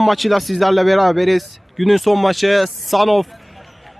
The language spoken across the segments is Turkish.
maçıyla sizlerle beraberiz. Günün son maçı Son of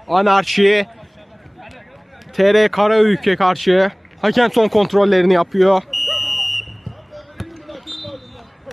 Anarchy TR Karayük'e karşı. Hakem son kontrollerini yapıyor.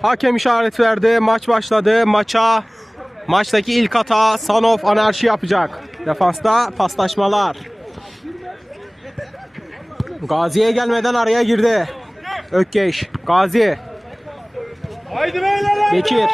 Hakem işaret verdi. Maç başladı. Maça maçtaki ilk hata Son of Anarchy yapacak. Defansta paslaşmalar. Gazi'ye gelmeden araya girdi. Ökkeş. Gazi. Haydi beyler haydi. Bekir.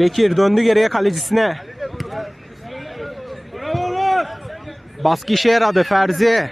Bekir döndü geriye kalecisine. Baskı işe yaradı Ferzi.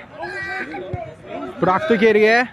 Bıraktı geriye.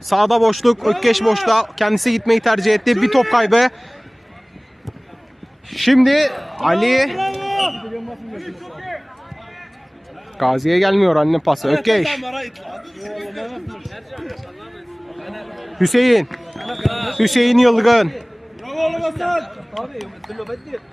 Sağda boşluk, Ökkeş boşta. Kendisi gitmeyi tercih etti. Bir top kaybı. Şimdi Ali. Gazi'ye gelmiyor anne pası. Ökkeş. Hüseyin. Hüseyin Yılgın.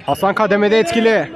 Hasan kademede etkili.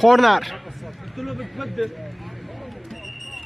Korner.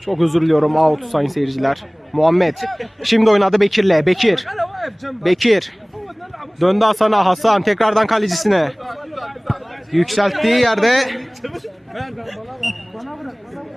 Çok özür diliyorum out sayın seyirciler. Muhammed. Şimdi oynadı Bekir'le. Bekir. Bekir. Döndü Hasan'a. Hasan tekrardan kalecisine. Yükselttiği yerde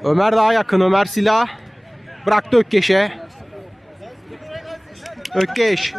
Ömer daha yakın. Ömer silah. Bıraktı Ökkeş'e. Ökkeş.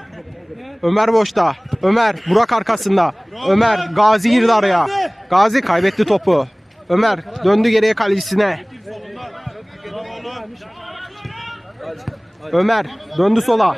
Ömer boşta. Ömer Burak arkasında. Ömer Gazi girdi araya. Gazi kaybetti topu. Ömer döndü geriye kalecisine. Ömer döndü sola.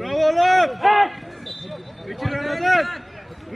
Bravo oğlum. Bekir Anadın.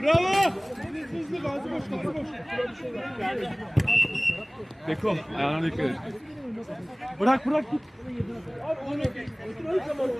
Bravo. Hızlı gazı boş gazı boş. Beko ayağına dikkat et. Bırak bırak git.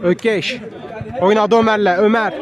Ökkeş. Oynadı Ömer'le. Ömer.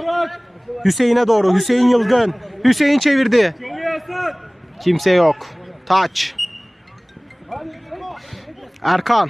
Hüseyin'e doğru. Hüseyin Yılgın. Hüseyin çevirdi. Kimse yok. Taç. Erkan.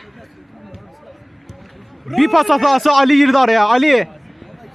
Bir pas hatası Ali girdi araya. Ali.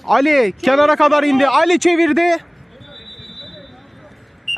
Ali kenara kadar indi. Ali çevirdi.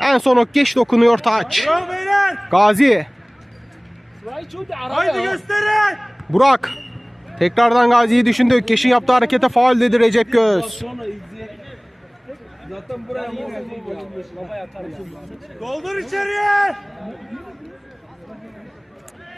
En son o geç dokunuyor Taç. Gazi. Haydi gösterin. Burak. Tekrardan Gazi'yi düşündü. Keşin yaptığı harekete faul dedi Recep Göz. Zaten buraya Doldur içeriye.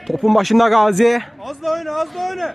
Topun başında Gazi. Az da öne, az da öne.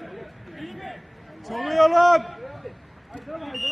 Çalıyalım.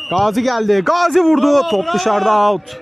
Gazi geldi. Gazi vurdu. Bravo, Top bravo. dışarıda out.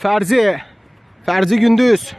Ferzi. Ferzi Gündüz.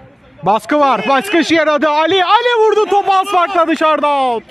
Baskı var. Baskı yaradı. Ali. Ali vurdu. Top az farkla dışarıda out.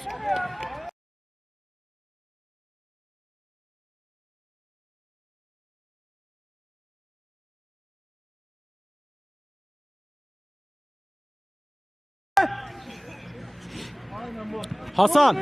Hasan.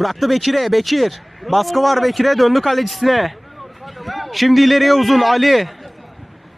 Bıraktı Bekir'e. Bekir. Baskı var Bekir'e. Döndü kalecisine. Şimdi ileriye uzun Ali.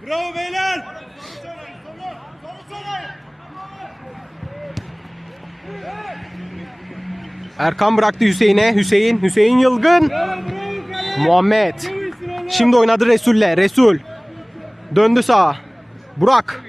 Bravo beyler. Erkan bıraktı Hüseyin'e. Hüseyin. Hüseyin Yılgın. Muhammed. Şimdi oynadı Resul'le. Resul. Döndü sağa. Burak.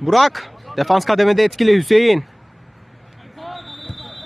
Burak. Defans kademede etkili Hüseyin.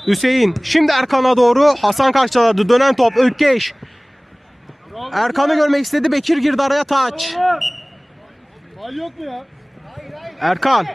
Hüseyin. Şimdi Erkan'a doğru. Hasan karşıladı. Dönen top. Ökkeş. Erkan'ı görmek istedi. Bekir girdi araya taç. Hal yok mu ya? Erkan.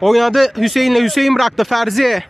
Oynadı Hüseyin'le. Hüseyin bıraktı. Ferzi.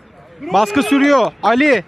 Baskı sürüyor. Ali.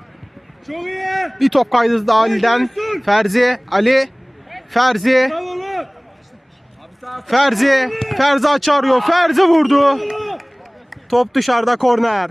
Çok iyi. Bir top kaydı da Ali'den. Ferzi. Ali. Ferzi. Ferzi. Ferzi açı arıyor. Ferzi vurdu. Top dışarıda korner.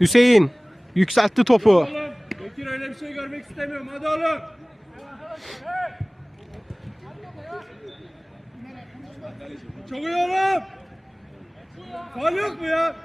Hüseyin yükseltti topu. Bekir öyle bir şey görmek istemiyorum. Hadi oğlum. Çok iyi oğlum. Fal yok mu ya?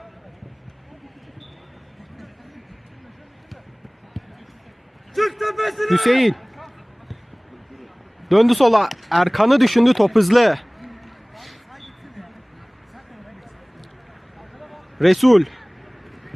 Çık tepesine. Hüseyin. Döndü sola. Erkan'ı düşündü top hızlı. Resul.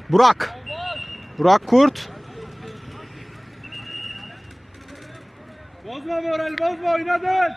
Burak. Burak Kurt. Bozma moral bozma oynadın.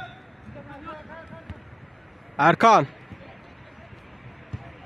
Erkan.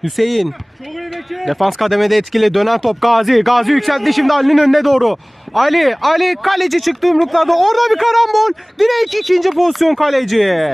Hüseyin. Defans kademede etkili. Dönen top Gazi. Gazi yükseltti şimdi Ali'nin önüne doğru. Ali. Ali kaleci çıktı yumrukladı. Orada bir karambol. Direkt ikinci pozisyon kaleci.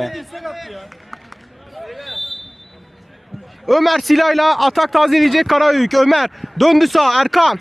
Ömer silahıyla atak tazeleyecek Karayük. Ömer döndü sağ. Erkan.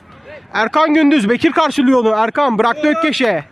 Erkan Gündüz. Bekir karşılıyor onu. Erkan bıraktı Ökkeş'e.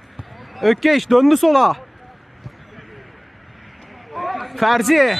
Ökkeş döndü sola. Ferzi.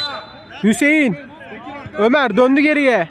Hüseyin. Ömer döndü geriye.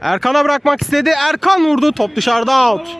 Erkan'a bırakmak istedi. Erkan vurdu. Top dışarıda out.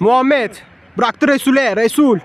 Muhammed bıraktı Resul'e. Resul.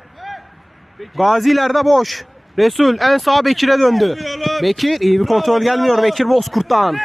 Gaziler'de boş. Resul en sağ Bekir'e döndü. Bekir iyi bir kontrol gelmiyor. Bekir Bozkurt'tan.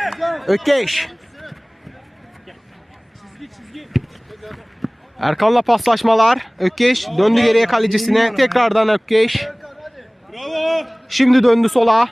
Ökkeş. Erkan'la paslaşmalar. Ökkeş döndü geriye kalecisine. Tekrardan Ökkeş. Şimdi döndü sola.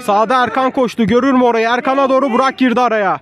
Sağda Erkan koştu. Görür mü orayı? Erkan'a doğru Burak girdi araya.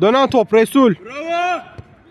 Dönen top Resul.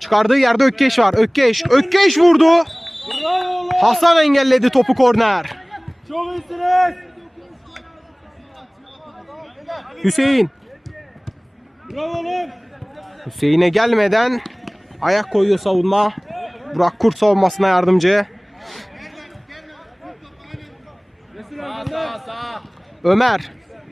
Çıkardığı yerde Ökkeş var. Ökkeş. Ökkeş vurdu. Bravo. Hasan engelledi topu korner. Çok iyisiniz. Hüseyin. Bravo oğlum. Hüseyin'e gelmeden ayak koyuyor savunma. Burak Kurt savunmasına yardımcı. Ömer.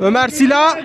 Ömer silah.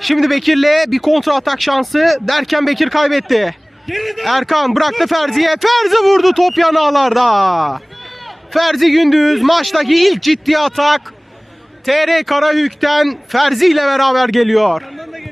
Şimdi Bekir'le bir kontra atak şansı derken Bekir kaybetti. Erkan bıraktı Ferzi'ye. Ferzi vurdu top yanağlarda. Ferzi Gündüz maçtaki ilk ciddi atak. TR Karahük'ten Ferzi ile beraber geliyor.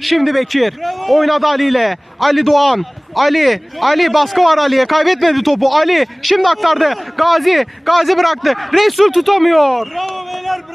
Şimdi Bekir oynadı Ali ile. Ali Doğan. Ali, Ali baskı var Ali'ye. Kaybetmedi topu. Ali şimdi aktardı. Gazi, Gazi bıraktı. Resul tutamıyor.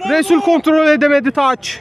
Resul kontrol edemedi taç.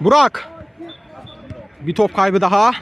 Burak. Bir top kaybı daha.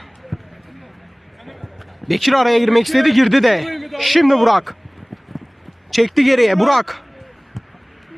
Bekir araya girmek istedi girdi de. Şimdi Burak. Çekti geriye Burak.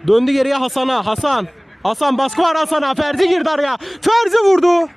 Döndü geriye Hasan'a. Hasan. Hasan baskı var Hasan'a. Ferzi girdi araya. Ferzi vurdu.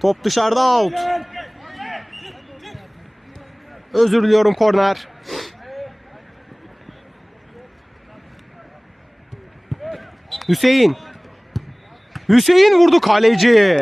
Top dışarıda out. Özür diliyorum korner. Hüseyin. Hüseyin vurdu kaleci.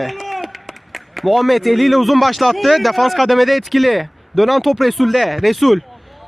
Muhammed eliyle uzun başlattı. Defans kademede etkili. Dönen top Resul'de. Resul.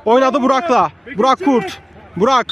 Oynadı Burak'la. Burak Kurt. Burak.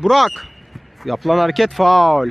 Burak. Yapılan hareket faul.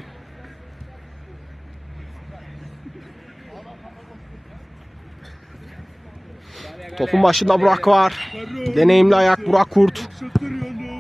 Topun başında Burak var. Deneyimli ayak Burak Kurt.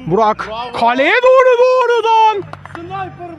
Burak kaleye doğru doğrudan.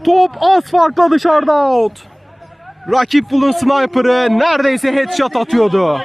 Top az farkla dışarıda out. Rakip Bulun sniper'ı neredeyse headshot atıyordu.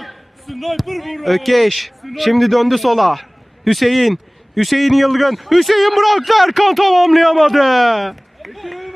Ökeş şimdi döndü sola. Hüseyin. Hüseyin Yılgın. Hüseyin bıraktı Erkan tamamlayamadı.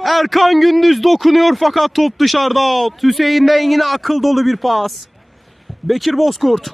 Erkan Gündüz dokunuyor fakat top dışarıda out. Hüseyin'den yine akıl dolu bir pas. Bekir Bozkurt.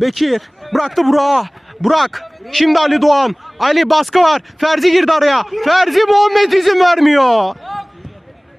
Bekir bıraktı Burak'a. Burak. Şimdi Ali Doğan. Ali baskı var. Ferzi girdi araya. Ferzi Muhammed izin vermiyor.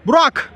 Burak.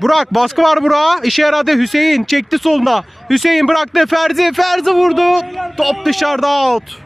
Burak baskı var Burak'a. İşe yaradı Hüseyin. Çekti soluna. Hüseyin bıraktı Ferzi. Ferzi vurdu. Top dışarıda out.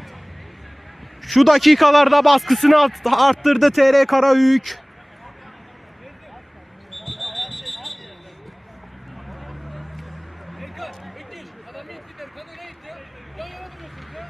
Şu dakikalarda baskısını art- arttırdı TR Karahük.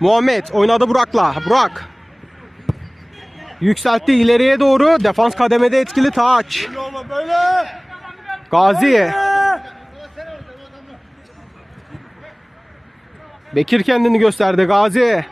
Muhammed oynadı Burak'la. Burak. Yükseltti ileriye doğru. Defans kademede etkili taç. Gazi. Bekir kendini gösterdi. Gazi.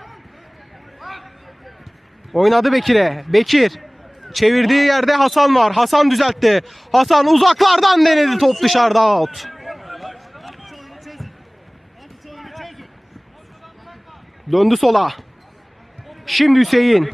Oynadı Bekir'e. Bekir. Çevirdiği yerde Hasan var. Hasan düzeltti. Hasan uzaklardan denedi. Top dışarıda out. Döndü sola. Şimdi Hüseyin.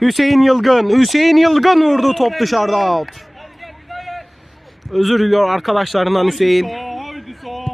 Hüseyin Yılgın. Hüseyin Yılgın vurdu. Top dışarıda out. Özür diliyor arkadaşlarından Hüseyin. Sağ haydi sağ.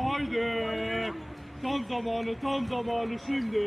Tam zamanı, tam zamanı şimdi.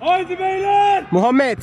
Haydi beyler. Muhammed.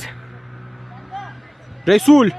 Resul.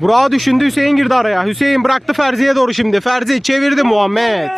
Burak'ı düşündü Hüseyin girdi araya. Hüseyin bıraktı Ferzi'ye doğru şimdi. Ferzi çevirdi Muhammed.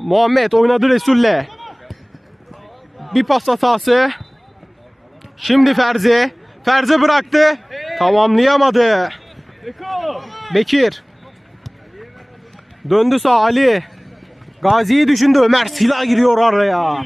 Muhammed oynadı Resul'le. Bir pas hatası. Şimdi Ferzi. Ferzi bıraktı. Tamamlayamadı. Bekir. Döndü sağ Ali. Gazi'yi düşündü. Ömer silah giriyor araya.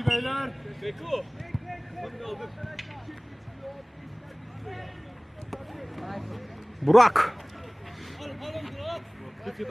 Burak.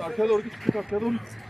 Arkaya doğru git arkaya doğru git.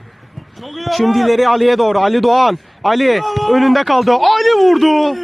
Şimdi ileri Ali'ye doğru. Ali Doğan. Ali önünde kaldı. Ali vurdu.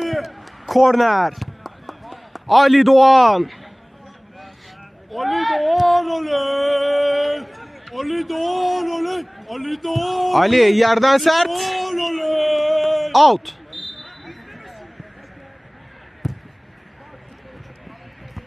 Korner. Ali Doğan. Ali Doğan oley. Ali Doğan oley. Ali Doğan. Ali yerden sert. Out. Bravo Hasan. Geldi.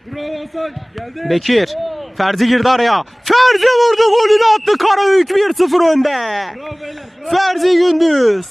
Bekir. Ferzi girdi araya. Ferzi vurdu golünü attı. Karabük 1-0 önde. Bravo. Ferzi Gündüz.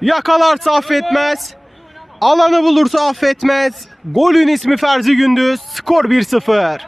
Yakalarsa affetmez. Alanı bulursa affetmez. Golün ismi Ferzi Gündüz. Skor 1-0.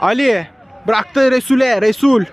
Ali bıraktı Resul'e. Resul.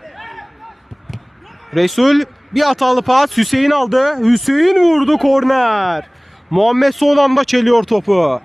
Resul bir hatalı pas. Hüseyin aldı. Hüseyin vurdu korner. Muhammed son anda çeliyor topu.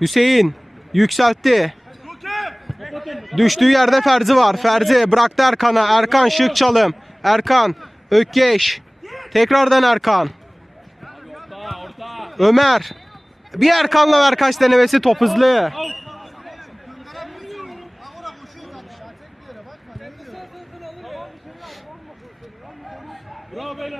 Hüseyin yükseltti. Düştüğü yerde Ferzi var. Ferzi bıraktı Erkan'a. Erkan şık çalım. Erkan. Ökkeş. Tekrardan Erkan. Ömer. Bir Erkan'la ver kaç denemesi top hızlı.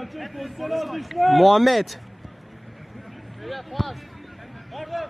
Açık pozisyon al düşme. Muhammed.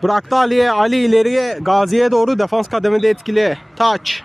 Bıraktı Ali'ye. Ali ileriye Gazi'ye doğru defans kademede etkili. Taç.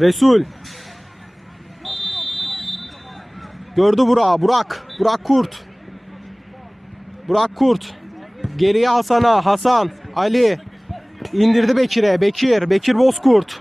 Resul. Gördü Burak. Burak. Burak Kurt. Burak Kurt. Geriye Hasan'a. Hasan. Ali. İndirdi Bekir'e. Bekir. Bekir Bozkurt.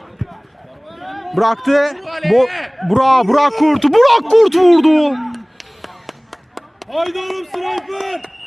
Bıraktı. Bo Burak. Burak Kurt. Burak Kurt vurdu. Haydi oğlum sniper.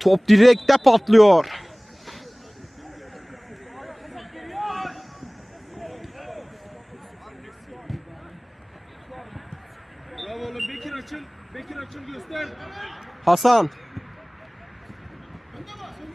Top direkte patlıyor. Bekir açıl. Bekir açıl göster. Hasan.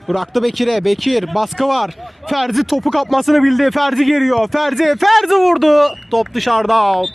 Bıraktı Bekir'e. Bekir baskı var. Ferzi topu kapmasını bildi. Ferzi geliyor. Ferzi. Ferzi vurdu. Top dışarıda out.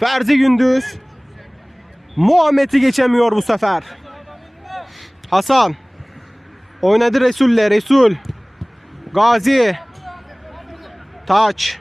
Ferzi Gündüz. Muhammed'i geçemiyor bu sefer. Hasan. Oynadı Resul'le. Resul. Gazi. Taç.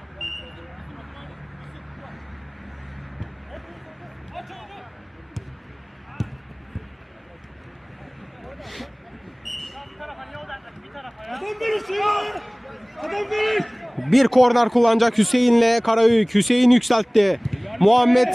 Bir korner kullanacak Hüseyin'le Karayük. Hüseyin yükseltti. Muhammed.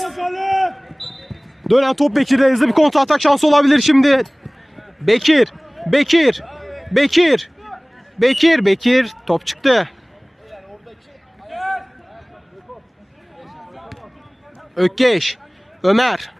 Dönen top Bekir'de hızlı bir kontra atak şansı olabilir şimdi. Bekir, Bekir, Bekir, Bekir, Bekir. Top çıktı. Ökkeş, Ömer.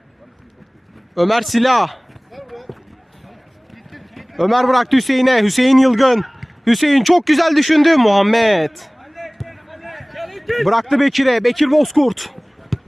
Ömer silah. Ömer bıraktı Hüseyin'e. Hüseyin Yılgın. Hüseyin çok güzel düşündü. Muhammed. Bıraktı Bekir'e. Bekir Bozkurt.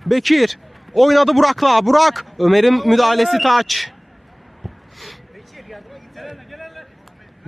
Bekir. Oynadı Burak'la. Burak. Ömer'in müdahalesi taç.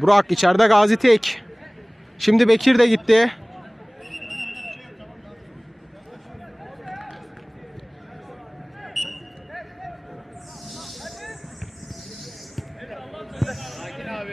Burak içeride Gazi tek. Şimdi Bekir de gitti.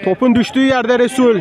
Topun düştüğü yerde Resul.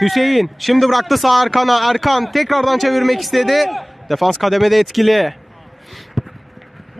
Hüseyin şimdi bıraktı sağ Erkan'a. Erkan tekrardan çevirmek istedi. Defans kademede etkili.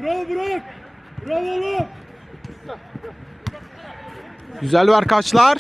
Bravo Burak. Bravo oğlum. Güzel ver kaçlar.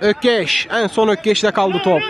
Ökkeş. En son Ökkeş'te kaldı top.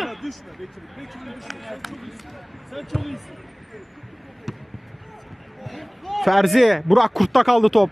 Ferzi. Burak Kurt'ta kaldı top.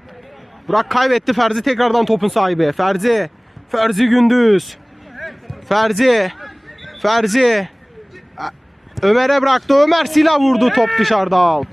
Burak kaybetti. Ferzi tekrardan topun sahibi. Ferzi. Ferzi Gündüz. Ferzi. Ferzi. Ömer'e bıraktı. Ömer silah vurdu. Top dışarıda out.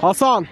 Hasan.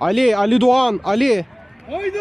Ali, Ali Doğan, Ali.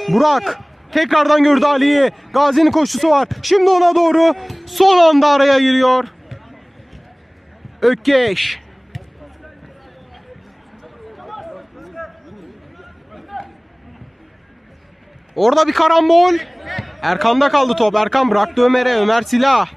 Burak tekrardan gördü Ali'yi. Gazi'nin koşusu var. Şimdi ona doğru son anda araya giriyor. Ökkeş. Orada bir karambol. Erkan'da kaldı top. Erkan bıraktı Ömer'e. Ömer silah.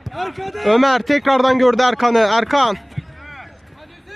Ömer tekrardan gördü Erkan'ı. Erkan.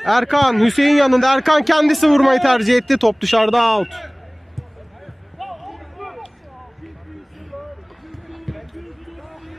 Erkan Hüseyin yanında. Erkan kendisi vurmayı tercih etti. Top dışarıda out.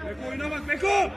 Beko oyuna bak Beko.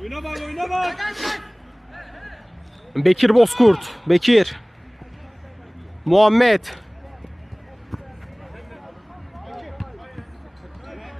Oyuna bak oyuna bak. Bekir Bozkurt. Bekir. Muhammed.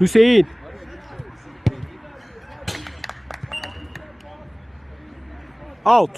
Hüseyin. Out.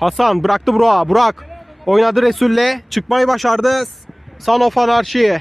Hasan bıraktı Burak'a. Burak oynadı Resul'le. Çıkmayı başardı. Son of Anarchy.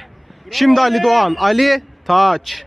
Şimdi Ali Doğan. Ali Taç.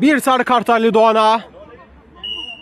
Bir sarı kart Ali Doğan'a.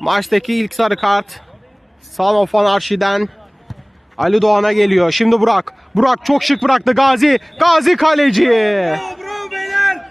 Maçtaki ilk sarı kart. Son of Anarchy'den Ali Doğan'a geliyor. Şimdi Burak. Burak çok şık bıraktı Gazi. Gazi kaleci. Bravo bravo beyler.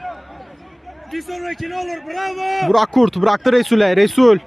Bir sonraki ne olur bravo. Burak Kurt bıraktı Resul'e. Resul.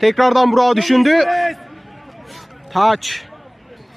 Tekrardan Burak'a düşündü. Taç.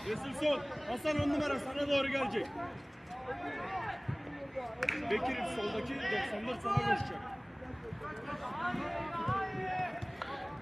Resul son. Hasan on numara sana doğru gelecek. Bekir soldaki 94 sana koşacak.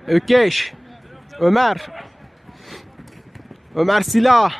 Ökkeş. Ömer. Ömer silah.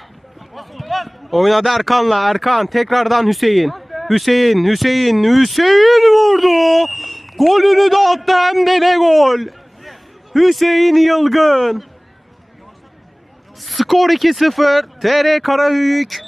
Oynadı Erkan'la. Erkan tekrardan Hüseyin. Hüseyin, Hüseyin, Hüseyin vurdu. Golünü de attı hem de ne gol. Hüseyin Yılgın. Skor 2-0. TR Karahüyük.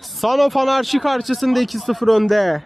Sanof Anarşi karşısında 2-0 önde.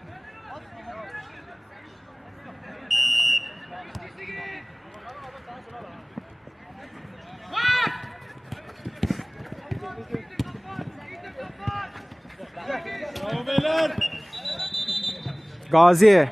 Gazi.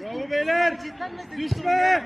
Bravo beyler. Düşme.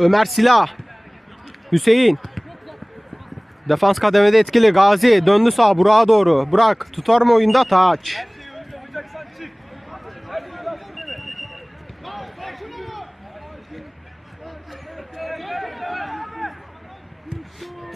Ömer Silah. Hüseyin. Defans kademede etkili. Gazi döndü sağa Burak'a doğru. Burak tutar mı oyunda? Taç.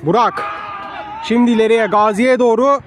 Burak. Şimdi ileriye Gazi'ye doğru.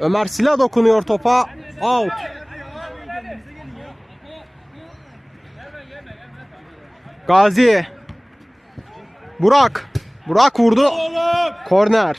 Ömer Silah dokunuyor topa. Out. Gazi. Burak. Burak vurdu. Korner.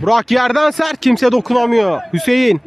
Burak yerden sert kimse dokunamıyor. Hüseyin.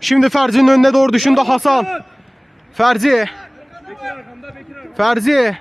Şimdi Ferzi'nin önüne doğru düşündü Hasan. Ferzi. Ferzi.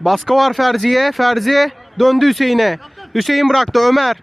Baskı var Ferzi'ye. Ferzi döndü Hüseyin'e. Hüseyin bıraktı Ömer.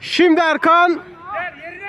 Şimdi Erkan.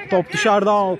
Top dışarıda out.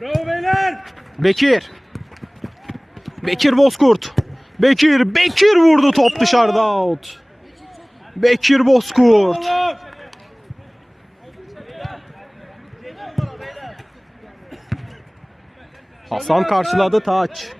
Bravo beyler. Bekir. Bekir Bozkurt. Bekir, Bekir vurdu top dışarıda out. Bekir Bozkurt. Hasan karşıladı taç.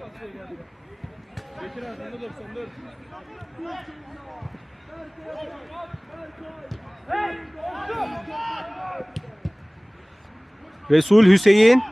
Resul Hüseyin.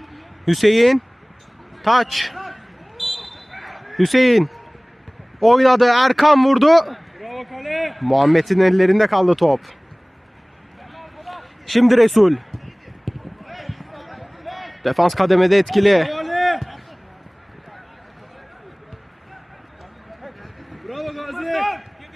Hüseyin. Taç. Hüseyin. Oynadı. Erkan vurdu. Muhammed'in ellerinde kaldı top. Şimdi Resul. Defans kademede etkili.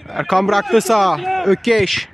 Erkan bıraktı sağ. Ökkeş.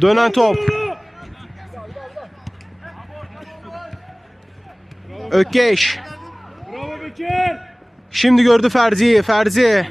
Dönen top. Ökkeş. Şimdi gördü Ferzi'yi. Ferzi.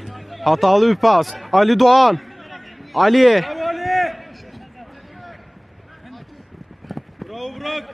Hatalı bir pas. Ali Doğan. Ali. Bravo Ali. Bravo Burak.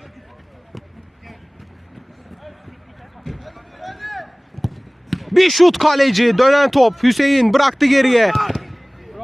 Bir şut kaleci. Dönen top. Hüseyin bıraktı geriye.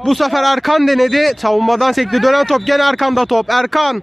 Bu sefer Erkan denedi. Savunmadan sekti. Dönen top. Gene Erkan'da top. Erkan.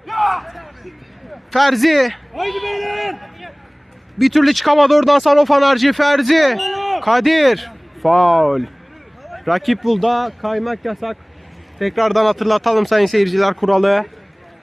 Ferzi. Bir türlü çıkamadı oradan Sanof Anarcı. Ferzi. Kadir. Faul. Rakip bulda kaymak yasak. Tekrardan hatırlatalım sayın seyirciler kuralı.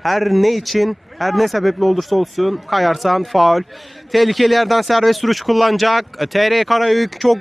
Her ne için, her ne sebeple olursa olsun kayarsan faul. Tehlikeli yerden serbest vuruş kullanacak. TR Karayük çok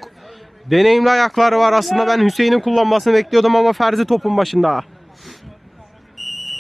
deneyimli ayakları var. Aslında ben Hüseyin'in kullanmasını bekliyordum ama Ferzi topun başında.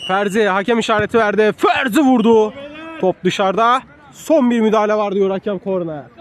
Ferzi hakem işareti verdi. Ferzi vurdu. Top dışarıda. Son bir müdahale var diyor hakem korner.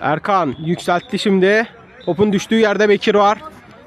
Erkan yükseltti şimdi. Topun düştüğü yerde Bekir var.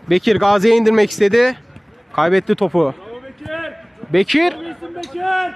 Bekir Gazi'ye indirmek istedi. Kaybetti topu. Bekir. Bekir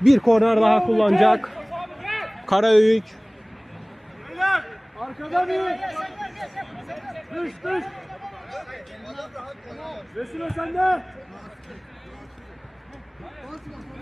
bir korner daha kullanacak. Karayük Beyler. Arkada bir. Düş düş. Vesile sende.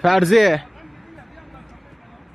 Ferzi.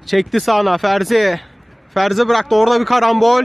Çekti sağına Ferzi. Ferzi bıraktı orada bir karambol.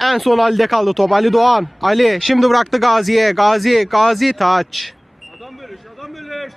En son Ali'de kaldı top. Ali Doğan. Ali şimdi bıraktı Gazi'ye. Gazi, Gazi taç. Adam bölüş, adam bölüş.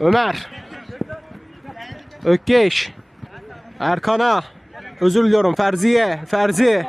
Ömer. Ökkeş. Erkan'a. Özür diliyorum Ferzi'ye. Ferzi.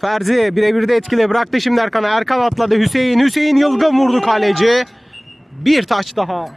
Ferzi birebir de etkili bıraktı şimdi Erkan'a. Erkan atladı. Hüseyin. Hüseyin Yılgın vurdu kaleci. Bir taç daha.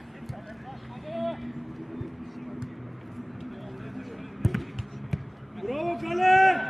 Bravo kale.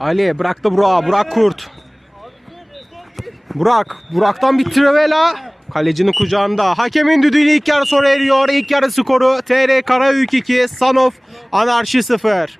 Ali bıraktı Burak. Burak Kurt. Burak. Burak'tan bir trivela. Kalecinin kucağında. Hakemin düdüğüyle ilk yarı sona eriyor. İlk yarı skoru TR Karayük 2, Sanof Anarşi 0.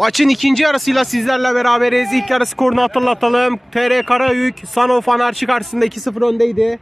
Maçın ikinci yarısıyla sizlerle beraberiz. İlk yarı skorunu hatırlatalım. TR Karayük Sanof Anarşi karşısında 2-0 öndeydi.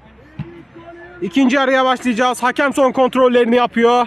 İkinci yarıya başlayacağız. Hakem son kontrollerini yapıyor.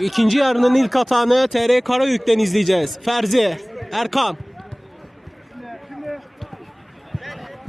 İkinci yarının ilk atağını TR Karayük'ten izleyeceğiz. Ferzi, Erkan,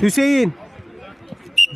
Hüseyin,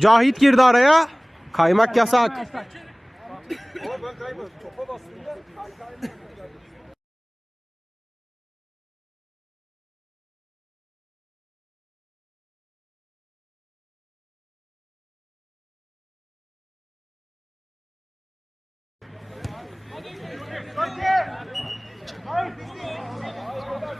Cahit girdi araya. Kaymak yasak.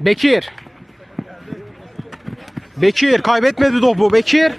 Bekir. Bekir kaybetmedi topu. Bekir.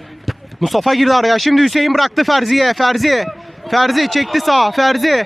Mustafa girdi araya. Şimdi Hüseyin bıraktı Ferzi'ye. Ferzi. Ferzi çekti sağa. Ferzi.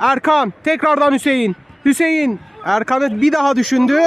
Erkan. Tekrardan Hüseyin. Hüseyin. Erkan'ı bir daha düşündü.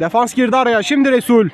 Defans girdi araya. Şimdi Resul.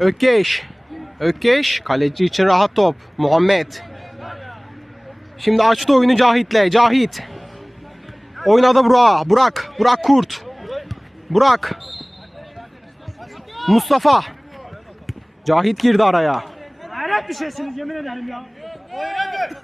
Ökkeş. Ökkeş. Kaleci için rahat top. Muhammed. Şimdi açtı oyunu Cahit'le. Cahit. Oynadı Burak. Burak. Burak Kurt. Burak. Mustafa. Cahit girdi araya. Hayret bir şeysiniz yemin ederim ya.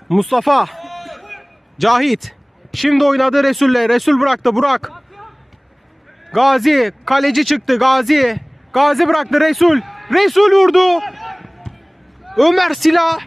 Mustafa. Cahit. Şimdi oynadı Resul'le. Resul bıraktı. Burak. Gazi. Kaleci çıktı. Gazi. Gazi bıraktı. Resul. Resul vurdu. Ömer Silah.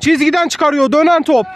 Çizgiden çıkarıyor. Dönen top.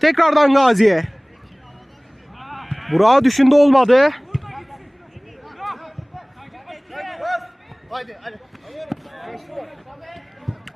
Tekrardan Gazi'ye. Burak'ı düşündü olmadı.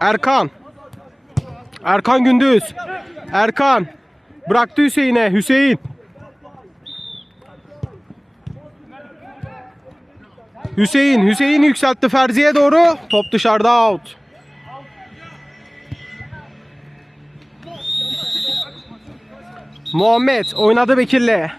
Erkan. Erkan Gündüz. Erkan. Bıraktı Hüseyin'e. Hüseyin. Hüseyin. Hüseyin yükseltti Ferzi'ye doğru. Top dışarıda out. Muhammed oynadı Bekir'le.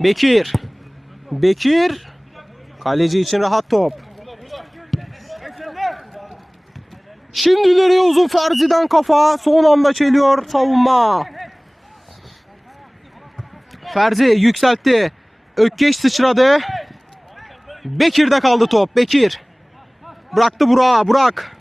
Bekir. Bekir. Kaleci için rahat top. Şimdi ileriye uzun Ferzi'den kafa. Son anda çeliyor savunma. Ferzi yükseltti. Ökkeş sıçradı. Bekir'de kaldı top. Bekir. Bıraktı Burak. Burak.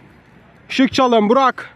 Şık çalım Burak.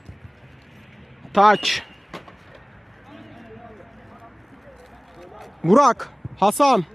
Taç. Burak. Hasan.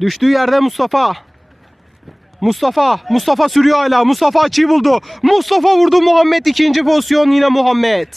Düştüğü yerde Mustafa. Mustafa. Mustafa sürüyor hala. Mustafa açıyı buldu. Mustafa vurdu Muhammed. ikinci pozisyon yine Muhammed.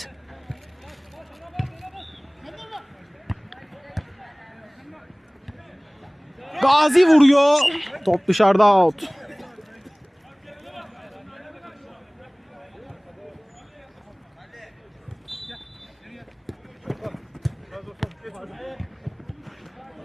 Gazi vuruyor. Top dışarıda out.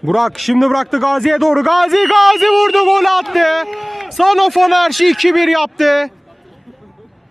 Burak şimdi bıraktı Gazi'ye doğru. Gazi Gazi vurdu gol attı. Sanof Enerji 2-1 yaptı.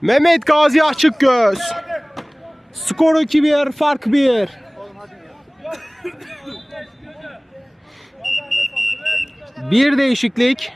Mehmet Gazi açık göz. Skor 2-1 fark 1. Bir değişiklik.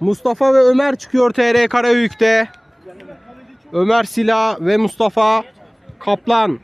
Mustafa ve Ömer çıkıyor TR Karayük'te. Ömer Sila ve Mustafa Kaplan.